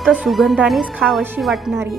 नुसतं सुगंधानेच खाव अशी वाटणारी.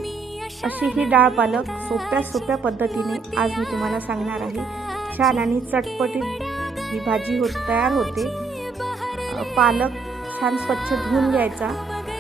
अशी ही डाळ पालक सोप्या सोप्या पद्धतीने आज मी तुम्हाला सांगणार आहे. छान आणि चटपटीत ही भाजी होत तयार होते. पालक छान स्वच्छ धुवून घ्यायचा.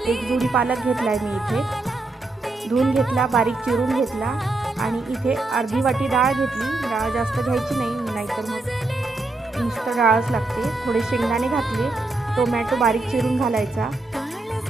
एक जुडी पालक घेतला आहे मी इथे. धुवून घेतला बारीक चिरून घेतला आणि इथे अर्धी वाटी डाळ घेतली. डाळ जास्त घ्यायची नाही नाहीतर मग नुसतं डाळच लागते. थोडे शेंगदाणे घातले टोमॅटो बारीक चिरून घालायचा.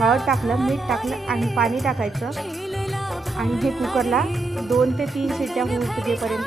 हळद टाकलं मीठ टाकलं आणि पाणी टाकायचं. आणि हे कुकरला दोन ते तीन शिट्ट्या होऊ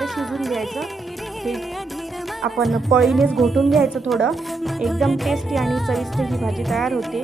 शिजून घ्यायचं. हे आपण पळीनेच घोटून घ्यायचं थोडं. एकदम टेस्टी आणि चविष्ट ही भाजी तयार होते.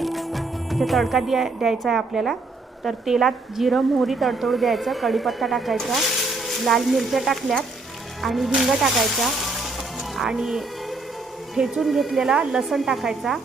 इथे तडका द्या द्यायचा आहे आपल्याला. तर तेलात जिरं मोहरी तडतोड द्यायचं. कढीपत्ता टाकायचा. लाल मिरच्या टाकल्यात आणि हिंग टाकायचा. आणि ठेचून घेतलेला लसण टाकायचा.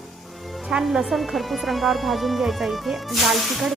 छान लसण खरपूस रंगावर भाजून घ्यायचा इथे. लाल तिखट